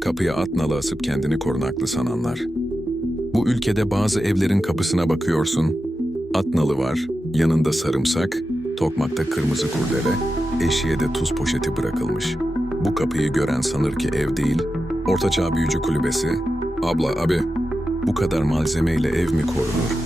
Kapıya at nalı asıp kendini korunaklı sananlar. Bu ülkede bazı evlerin kapısına bakıyorsun. At nalı var, yanında sarımsak, tokmakta kırmızı kurdele, eşiğe de tuz poşeti bırakılmış. Bu kapıyı gören sanır ki ev değil, ortaçağ büyücü kulübesi. Abla, abi, bu kadar malzemeyle ev mi korunur?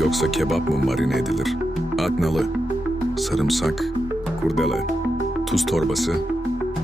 Yoksa kebap mı marine edilir? At nalı, sarımsak, kurdele, tuz torbası.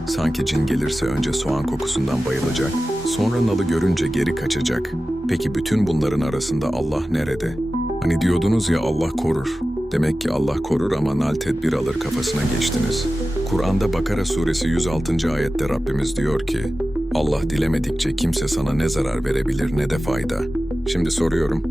Sanki cin gelirse önce soğan kokusundan bayılacak, sonra nalı görünce geri kaçacak. Peki bütün bunların arasında Allah nerede? Hani diyordunuz ya Allah korur. Demek ki Allah korur ama nal tedbir alır kafasına geçtiniz. Kur'an'da Bakara suresi 106. ayette Rabbimiz diyor ki, Allah dilemedikçe kimse sana ne zarar verebilir ne de fayda. Şimdi soruyorum,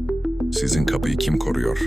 sizin kapıyı kim koruyor?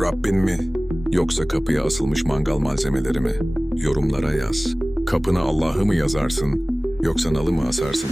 Rabbin mi? Yoksa kapıya asılmış mangal malzemeleri mi? Yorumlara yaz. Kapına Allah'ı mı yazarsın? Yoksa nalı mı asarsın?